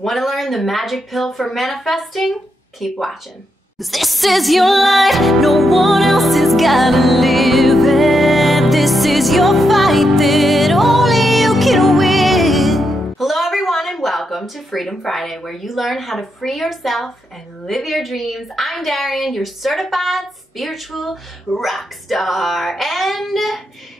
Want to learn the magic pill for manifesting? Keep watching. This is your life, no one else has gotta live it. This is your fight that only you can win. Hello, everyone, and welcome to Freedom Friday, where you learn how to free yourself and live your dreams. I'm Darienne, your certified spiritual rock star. And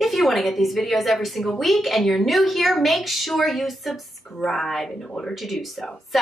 if you want to get these videos every single week and you're new here, make sure you subscribe in order to do so. So,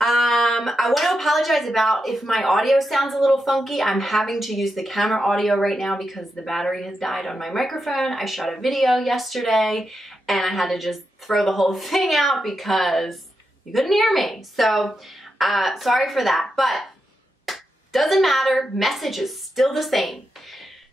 um, I want to apologize about if my audio sounds a little funky. I'm having to use the camera audio right now because the battery has died on my microphone. I shot a video yesterday and I had to just throw the whole thing out because you couldn't hear me. So, uh, sorry for that. But doesn't matter. Message is still the same.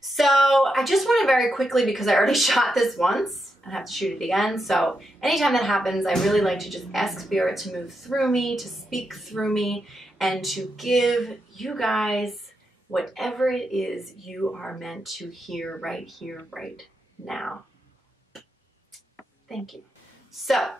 So I just want to very quickly, because I already shot this once, I have to shoot it again. So anytime that happens, I really like to just ask Spirit to move through me, to speak through me, and to give you guys whatever it is you are meant to hear right here, right now. Thank you. So,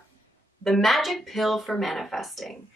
the magic pill for manifesting.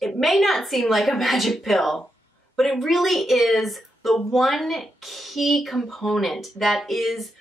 It may not seem like a magic pill, but it really is the one key component that is,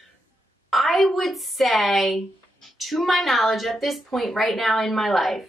I would say, to my knowledge at this point right now in my life,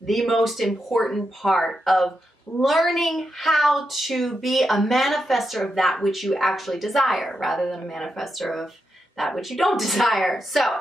the most important part of learning how to be a manifester of that which you actually desire rather than a manifester of that which you don't desire. So,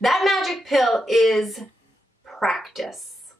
that magic pill is practice.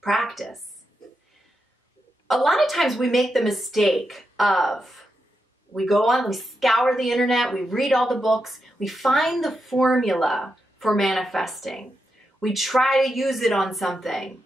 Practice a lot of times we make the mistake of we go on, we scour the internet, we read all the books, we find the formula for manifesting. We try to use it on something.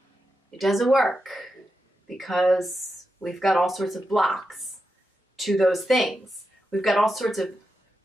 It doesn't work because we've got all sorts of blocks to those things. We've got all sorts of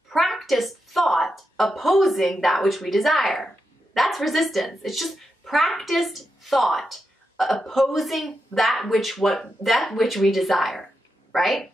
practiced thought opposing that which we desire. That's resistance. It's just practiced thought opposing that which what that which we desire, right?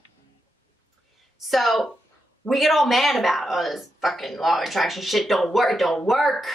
So we get all mad about oh this fucking law of attraction shit don't work, it don't work.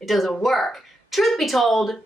It doesn't work. Truth be told,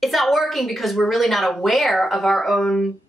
it's not working because we're really not aware of our own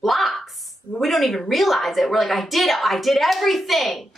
blocks. We don't even realize it. We're like, I did I did everything.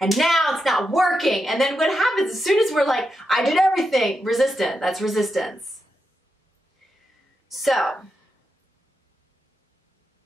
And now it's not working. And then what happens as soon as we're like, I did everything, resistant. That's resistance so,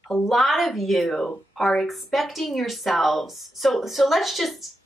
a lot of you are expecting yourselves. So, so let's just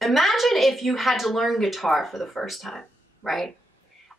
imagine if you had to learn guitar for the first time, right?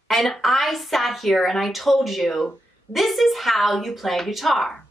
And I sat here and I told you, this is how you play guitar.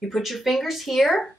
You put your fingers here,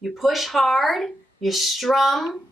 you push hard, you strum,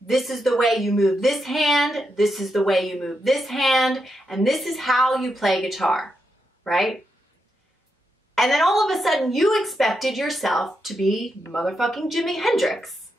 this is the way you move this hand, this is the way you move this hand, and this is how you play guitar, right? And then all of a sudden you expected yourself to be motherfucking Jimi Hendrix.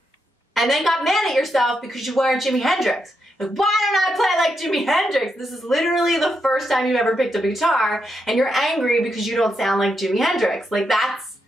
And then got mad at yourself because you weren't Jimi Hendrix. Like, why don't I play like Jimi Hendrix? This is literally the first time you've ever picked up a guitar and you're angry because you don't sound like Jimi Hendrix. Like that's,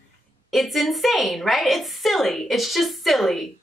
it's insane, right? It's silly. It's just silly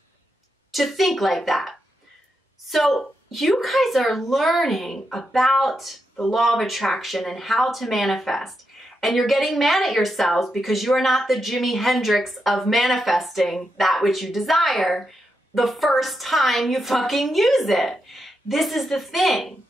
to think like that. So you guys are learning about the law of attraction and how to manifest. And you're getting mad at yourselves because you are not the Jimi Hendrix of manifesting that which you desire the first time you fucking use it. This is the thing.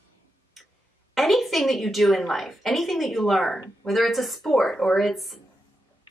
Anything that you do in life, anything that you learn, whether it's a sport or it's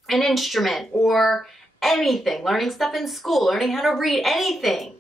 an instrument or anything, learning stuff in school, learning how to read, anything,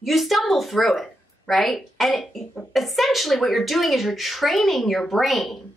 you stumble through it, right? And it, essentially what you're doing is you're training your brain.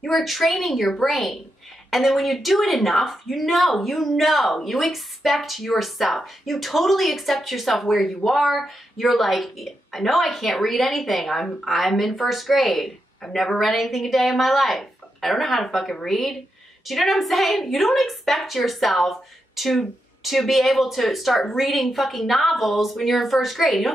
You are training your brain. And then when you do it enough, you know, you know, you expect yourself. You totally accept yourself where you are. You're like, I know I can't read anything. I'm I'm in first grade. I've never read anything a day in my life. I don't know how to fucking read. Do you know what I'm saying? You don't expect yourself to to be able to start reading fucking novels when you're in first grade. You don't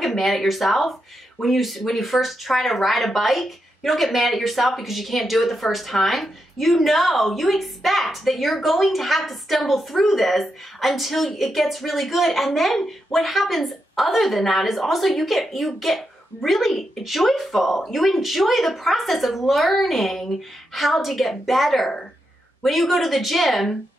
get mad at yourself when you when you first try to ride a bike. You don't get mad at yourself because you can't do it the first time. You know, you expect that you're going to have to stumble through this until it gets really good. And then what happens other than that is also you get you get really joyful. You enjoy the process of learning how to get better. When you go to the gym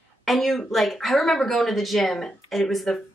and you like, I remember going to the gym and it was the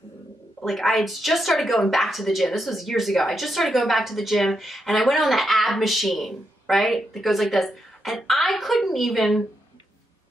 like I just started going back to the gym. This was years ago. I just started going back to the gym and I went on that ab machine, right? That goes like this. And I couldn't even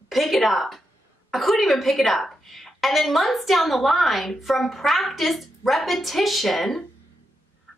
pick it up. I couldn't even pick it up. And then months down the line, from practice, repetition,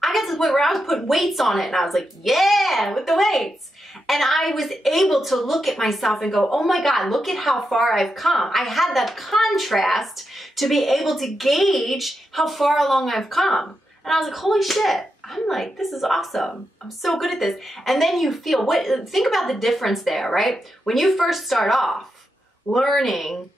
I got to the point where I was putting weights on it and I was like, yeah, with the weights. And I was able to look at myself and go, oh my God, look at how far I've come. I had that contrast to be able to gauge how far along I've come. And I was like, holy shit. I'm like, this is awesome. I'm so good at this. And then you feel what think about the difference there, right? When you first start off learning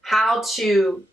how to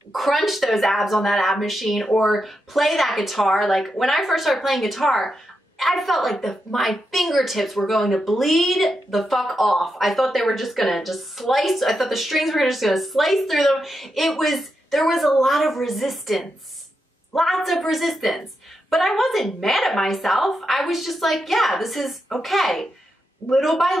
crunch those abs on that ab machine or play that guitar. Like when I first started playing guitar, I felt like the my fingertips were going to bleed the fuck off. I thought they were just gonna just slice. I thought the strings were just gonna slice through them. It was there was a lot of resistance, lots of resistance. But I wasn't mad at myself. I was just like, yeah, this is okay. Little by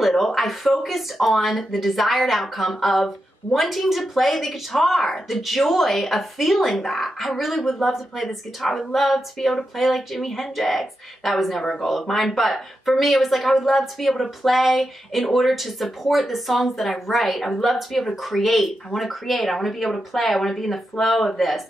little, I focused on the desired outcome of wanting to play the guitar, the joy of feeling that. I really would love to play this guitar. I would love to be able to play like Jimi Hendrix. That was never a goal of mine, but for me, it was like I would love to be able to play in order to support the songs that I write. I would love to be able to create. I want to create. I want to be able to play. I want to be in the flow of this.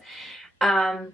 Um,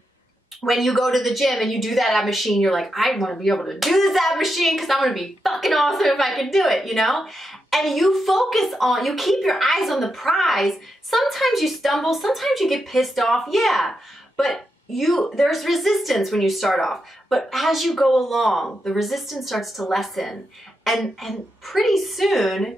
when you go to the gym and you do that ab machine, you're like, I want to be able to do this ab machine because I'm going to be fucking awesome if I can do it, you know? And you focus on, you keep your eyes on the prize. Sometimes you stumble, sometimes you get pissed off, yeah, but you there's resistance when you start off. But as you go along the resistance starts to lessen. And and pretty soon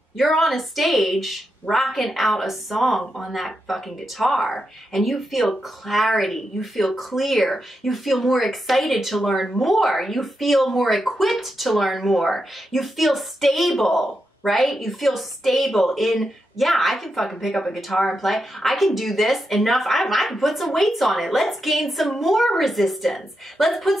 you're on a stage rocking out a song on that fucking guitar. And you feel clarity you feel clear you feel more excited to learn more you feel more equipped to learn more you feel stable right? You feel stable in, yeah, I can fucking pick up a guitar and play. I can do this enough. I, I can put some weights on it. Let's gain some more resistance. Let's put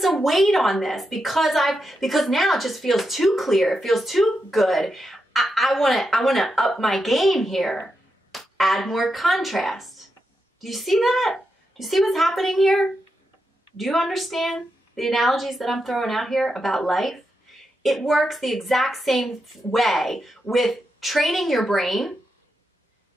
some weight on this because I've, because now it just feels too clear. It feels too good. I, I want to, I want to up my game here. Add more contrast. Do you see that? Do you see what's happening here? Do you understand the analogies that I'm throwing out here about life? It works the exact same way with training your brain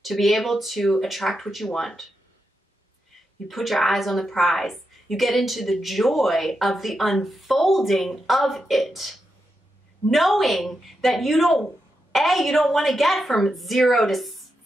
to be able to attract what you want. You put your eyes on the prize. You get into the joy of the unfolding of it. Knowing that you don't, A, you don't want to get from zero to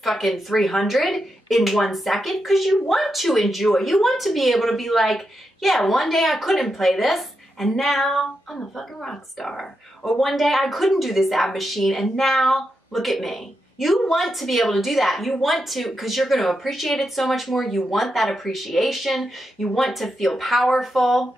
fucking 300 in one second because you want to enjoy. You want to be able to be like, yeah, one day I couldn't play this and now I'm a fucking rock star. Or one day I couldn't do this ab machine and now look at me. You want to be able to do that. You want to, because you're going to appreciate it so much more. You want that appreciation. You want to feel powerful.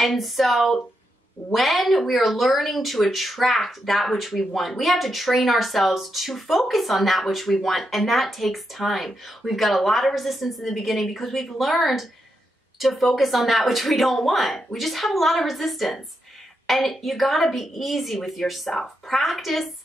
And so when we are learning to attract that which we want, we have to train ourselves to focus on that which we want, and that takes time. We've got a lot of resistance in the beginning because we've learned to focus on that which we don't want. We just have a lot of resistance. And you got to be easy with yourself. Practice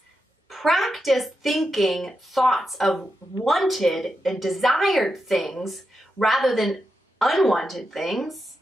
practice thinking thoughts of wanted and desired things rather than unwanted things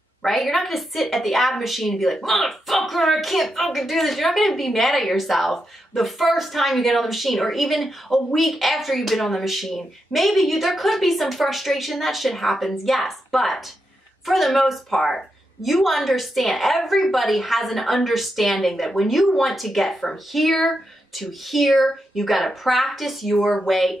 right? You're not to sit at the ab machine and be like, motherfucker, I can't fucking do this. You're not to be mad at yourself the first time you get on the machine or even a week after you've been on the machine. Maybe you, there could be some frustration. That shit happens, yes. But for the most part, you understand, everybody has an understanding that when you want to get from here to here, you got to practice your way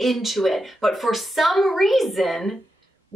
into it. But for some reason,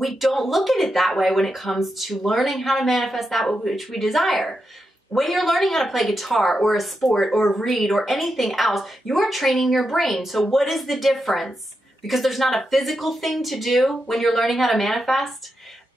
we don't look at it that way when it comes to learning how to manifest that which we desire. When you're learning how to play guitar or a sport or read or anything else, you're training your brain. So what is the difference? Because there's not a physical thing to do when you're learning how to manifest.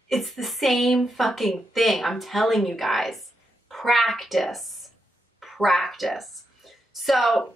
It's the same fucking thing. I'm telling you guys. Practice. Practice. So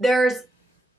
there's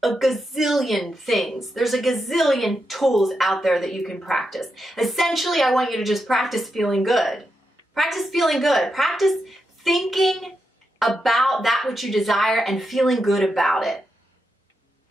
a gazillion things. There's a gazillion tools out there that you can practice. Essentially, I want you to just practice feeling good. Practice feeling good. Practice thinking about that which you desire and feeling good about it.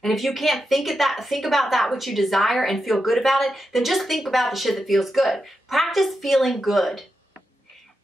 And if you can't think at that, think about that which you desire and feel good about it, then just think about the shit that feels good. Practice feeling good.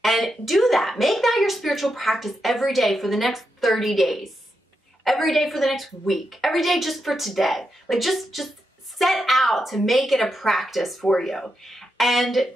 And do that. Make that your spiritual practice every day for the next 30 days. Every day for the next week. Every day just for today. Like just just set out to make it a practice for you. And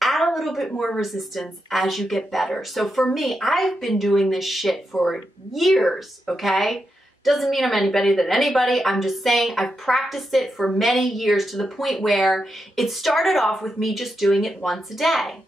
add a little bit more resistance as you get better. So for me, I've been doing this shit for years, okay? Doesn't mean I'm any better than anybody. I'm just saying I've practiced it for many years to the point where it started off with me just doing it once a day.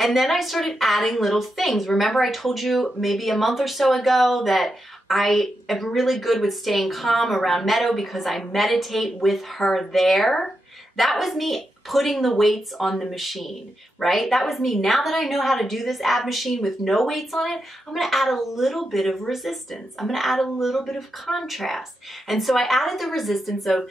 And then I started adding little things. Remember, I told you maybe a month or so ago that I am really good with staying calm around Meadow because I meditate with her there. That was me putting the weights on the machine, right? That was me. Now that I know how to do this ab machine with no weights on it, I'm gonna add a little bit of resistance. I'm gonna add a little bit of contrast. And so I added the resistance of,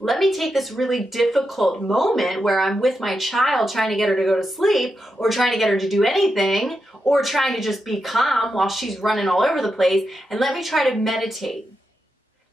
let me take this really difficult moment where I'm with my child trying to get her to go to sleep or trying to get her to do anything or trying to just be calm while she's running all over the place and let me try to meditate.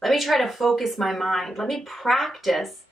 Let me try to focus my mind. Let me practice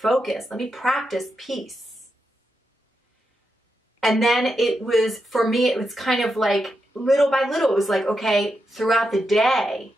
focus. Let me practice peace. And then it was, for me, it was kind of like little by little, it was like, okay, throughout the day,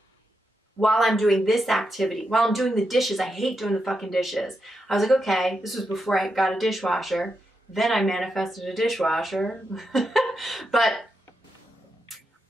while I'm doing this activity, while I'm doing the dishes, I hate doing the fucking dishes. I was like, okay, this was before I got a dishwasher. Then I manifested a dishwasher. but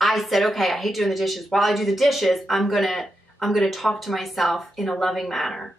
I said, okay, I hate doing the dishes. While I do the dishes, I'm gonna I'm gonna talk to myself in a loving manner.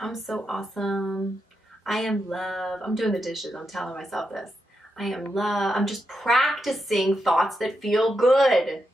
I'm so awesome. I am love. I'm doing the dishes. I'm telling myself this. I am love. I'm just practicing thoughts that feel good.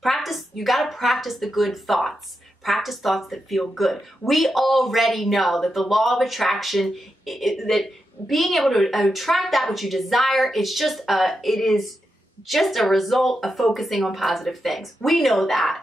Practice, you got to practice the good thoughts. Practice thoughts that feel good. We already know that the law of attraction, it, that being able to attract that which you desire, it's just a, it is just a result of focusing on positive things. We know that,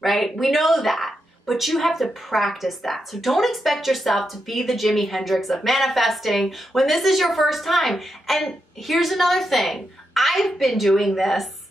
right? We know that but you have to practice that. So don't expect yourself to be the Jimi Hendrix of manifesting when this is your first time. And here's another thing I've been doing this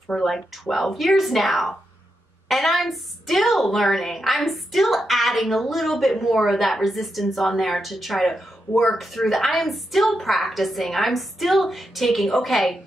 for like 12 years now. And I'm still learning. I'm still adding a little bit more of that resistance on there to try to work through that. I am still practicing. I'm still taking, okay,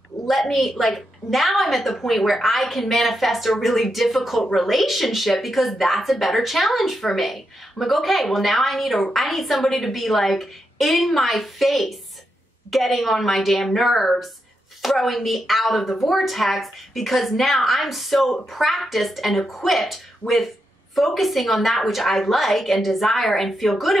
let me like now I'm at the point where I can manifest a really difficult relationship because that's a better challenge for me. I'm like, okay, well now I need a I need somebody to be like in my face, getting on my damn nerves, throwing me out of the vortex because now I'm so practiced and equipped with focusing on that which I like and desire and feel good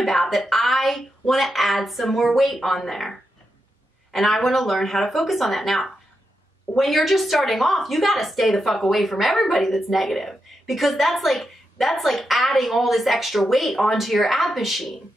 about that I want to add some more weight on there. And I want to learn how to focus on that. Now, when you're just starting off, you got to stay the fuck away from everybody that's negative because that's like that's like adding all this extra weight onto your ab machine.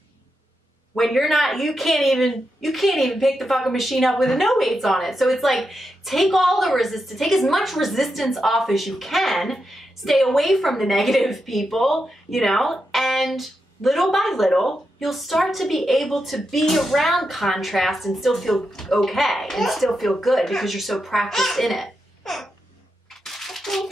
When you're not, you can't even you can't even pick the fucking machine up with no weights on it. So it's like take all the resistance, take as much resistance off as you can, stay away from the negative people, you know, and little by little, you'll start to be able to be around contrast and still feel okay and still feel good because you're so practiced in it.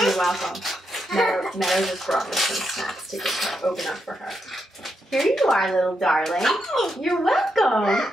You're welcome. Meadow, just brought me some snacks to get her, open up for her. Here you are, little darling. You're welcome.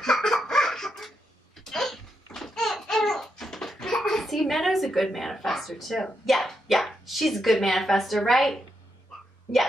See, Meadow's a good manifester too. Yeah, yeah. She's a good manifester, right? Yeah.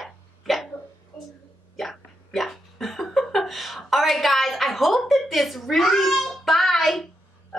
Yeah. All right, guys. I hope that this really. Bye.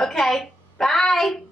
Okay. Bye.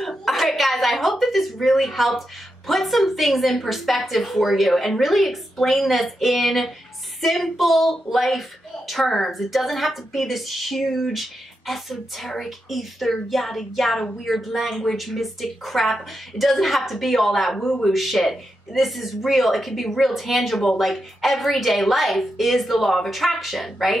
All right, guys. I hope that this really helped put some things in perspective for you and really explain this in simple life terms. It doesn't have to be this huge esoteric ether yada yada weird language mystic crap it doesn't have to be all that woo woo shit this is real it can be real tangible like everyday life is the law of attraction right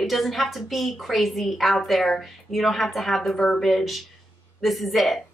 it doesn't have to be crazy out there you don't have to have the verbiage this is it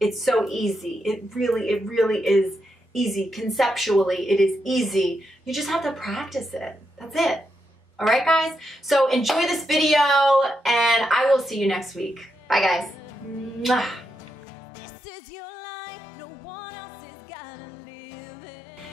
It's so easy. It really, it really is easy. Conceptually, it is easy. You just have to practice it. That's it. All right, guys? So enjoy this video, and I will see you next week. Bye, guys. Mwah.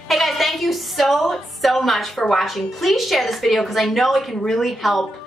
Hey guys, thank you so, so much for watching. Please share this video because I know it can really help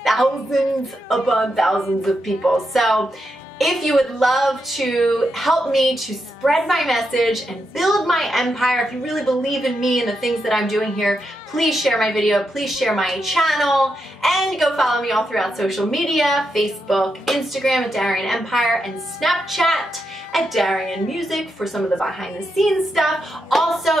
thousands upon thousands of people. So if you would love to help me to spread my message and build my empire, if you really believe in me and the things that I'm doing here, please share my video, please share my channel, and go follow me all throughout social media, Facebook, Instagram at Darienne Empire, and Snapchat at Darienne Music for some of the behind the scenes stuff. Also,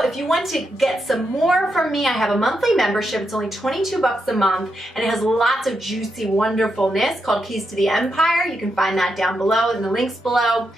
if you want to get some more from me, I have a monthly membership. It's only 22 bucks a month and it has lots of juicy wonderfulness called Keys to the Empire. You can find that down below in the links below.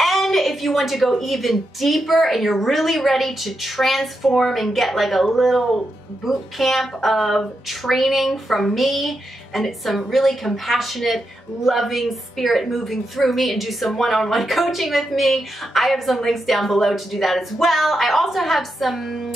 And if you want to go even deeper and you're really ready to transform and get like a little boot camp of training from me and it's some really compassionate, loving spirit moving through me and do some one-on-one -on -one coaching with me, I have some links down below to do that as well. I also have some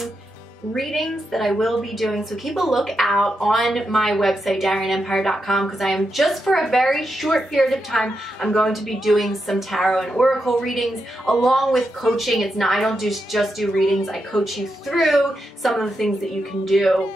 readings that I will be doing. So keep a look out on my website, DarienneEmpire.com, because I am just for a very short period of time, I'm going to be doing some tarot and oracle readings along with coaching. It's not, I don't do, just do readings. I coach you through some of the things that you can do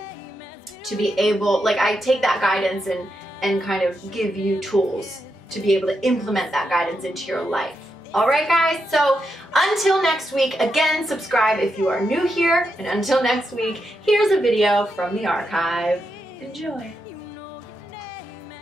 to be able, like I take that guidance and, and kind of give you tools to be able to implement that guidance into your life. All right, guys, so until next week, again, subscribe if you are new here, and until next week, here's a video from the archive. Enjoy.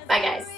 Bye, guys.